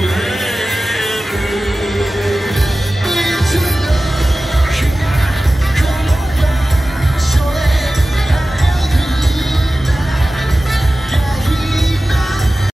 Hey!